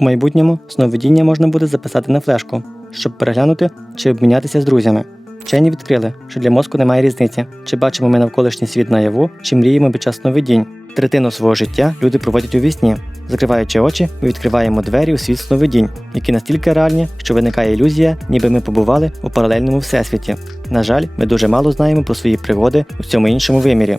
У майбутньому сновидіння можна буде записати на флешку, щоб переглянути чи обмінятися з друзями. Вчені відкрили, що для мозку немає різниці, чи бачимо ми навколишній світ наяву, чи мріємо під час сновидінь. Третину свого життя люди проводять у вісні. Закриваючи очі, ми відкриваємо двері у світ сновидінь, які настільки реальні, що виникає ілюзія, ніби ми побували у паралельному всесвіті. На жаль, ми дуже мало знаємо про свої пригоди у цьому іншому вимірі,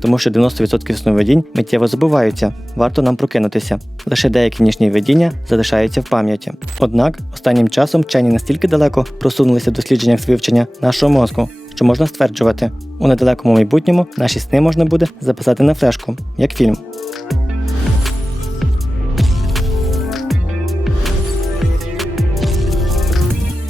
тому що 90% сновидінь миттєво забуваються, варто нам прокинутися. Лише деякі нічні видіння залишаються в пам'яті. Однак, останнім часом вчені настільки далеко просунулися в дослідженнях вивчення нашого мозку, що можна стверджувати, у недалекому майбутньому наші сни можна буде записати на флешку, як фільм.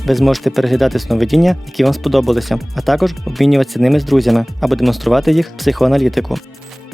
Ви зможете переглядати сновидіння, які вам сподобалися, а також обмінюватися ними з друзями або демонструвати їх психоаналітику.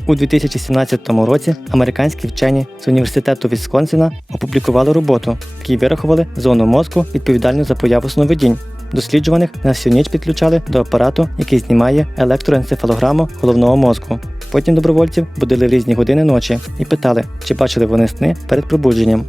У 2017 році американські вчені з університету Вісконсина опублікували роботу, в якій вирахували зону мозку, відповідальну за появу сновидінь. Досліджуваних на всю ніч підключали до апарату, який знімає електроенцефалограму головного мозку. Потім добровольців будили в різні години ночі і питали, чи бачили вони сни перед пробудженням.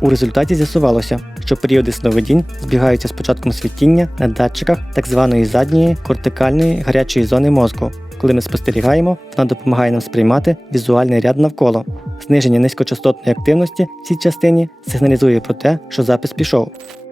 У результаті з'ясувалося, що періоди сновидінь збігаються з початком світіння на датчиках так званої задньої кортикальної гарячої зони мозку. Коли ми спостерігаємо, вона допомагає нам сприймати візуальний ряд навколо. Зниження низькочастотної активності в цій частині сигналізує про те, що запис пішов.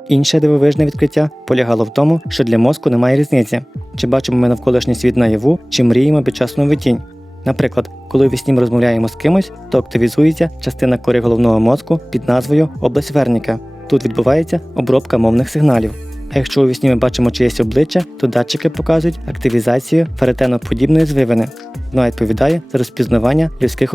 Інше дивовижне відкриття полягало в тому, що для мозку немає різниці, чи бачимо ми навколишній світ наяву, чи мріємо під час сновидінь. Наприклад, коли у ми розмовляємо з кимось, то активізується частина кори головного мозку під назвою область Верніка. Тут відбувається обробка мовних сигналів. А якщо у вісні ми бачимо чиєсь обличчя, то датчики показують активізацію феретеноподібної звивини. Вона відповідає за розпізнавання людських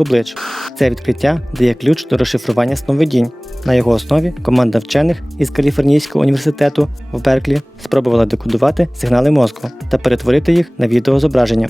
облич. Це відкриття дає ключ до розшифрування сновидінь. На його основі команда вчених із Каліфорнійського університету в Берклі спробувала декодувати сигнали мозку та перетворити їх на відеозображення.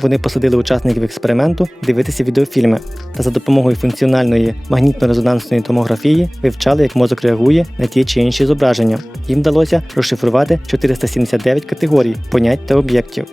Вони посадили учасників експерименту дивитися відеофільми та за допомогою функціональної магнітно-резонансної томографії вивчали, як мозок реагує на ті чи інші зображення. Їм вдалося розшифрувати 479 категорій, понять та об'єктів.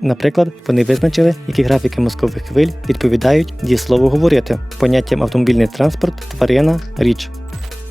Наприклад, вони визначили, які графіки мозкових хвиль відповідають дієслову говорити, поняттям автомобільний транспорт, тварина, річ.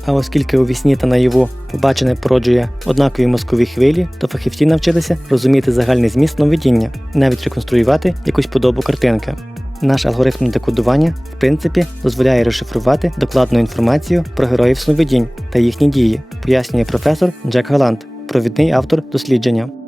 А оскільки у вісні та наяву побачене породжує однакові мозкові хвилі, то фахівці навчилися розуміти загальний зміст сновидіння навіть реконструювати якусь подобу картинки. Наш алгоритм декодування, в принципі, дозволяє розшифрувати докладну інформацію про героїв сновидінь та їхні дії, пояснює професор Джек Галант, провідний автор дослідження.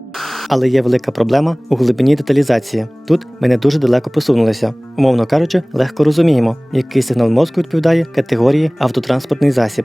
Але є велика проблема у глибині деталізації. Тут ми не дуже далеко посунулися. Умовно кажучи, легко розуміємо, який сигнал мозку відповідає категорії автотранспортний засіб.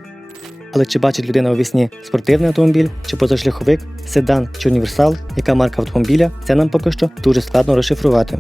Але чи бачить людина у вісні спортивний автомобіль, чи позашляховик, седан чи універсал, яка марка автомобіля, це нам поки що дуже складно розшифрувати.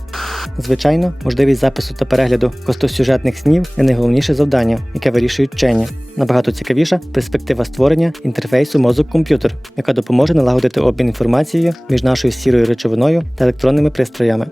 Звичайно, можливість запису та перегляду костосюжетних снів не найголовніше завдання, яке вирішують вчені. Набагато цікавіша перспектива створення інтерфейсу мозок-комп'ютер, яка допоможе налагодити обмін інформацією між нашою сірою речовиною та електронними пристроями.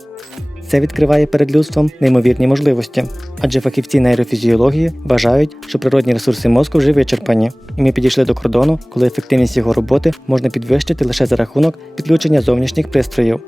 Це відкриває перед людством неймовірні можливості, адже фахівці нейрофізіології вважають, що природні ресурси мозку вже вичерпані, і ми підійшли до кордону, коли ефективність його роботи можна підвищити лише за рахунок підключення зовнішніх пристроїв.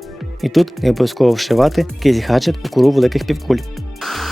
І тут не обов'язково вшивати якийсь гаджет у кору великих півкуль.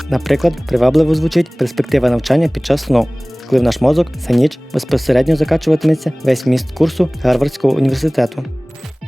Наприклад, привабливо звучить перспектива навчання під час сну, коли в наш мозок за ніч безпосередньо закачуватиметься весь міст курсу Гарвардського університету.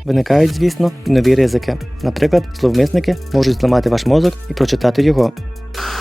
Виникають, звісно, і нові ризики. Наприклад, зловмисники можуть зламати ваш мозок і прочитати його.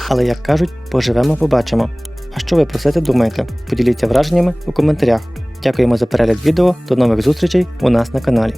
Але як кажуть, поживемо, побачимо. А що ви про це думаєте? Поділіться враженнями у коментарях. Дякуємо за перегляд відео. До нових зустрічей у нас на каналі.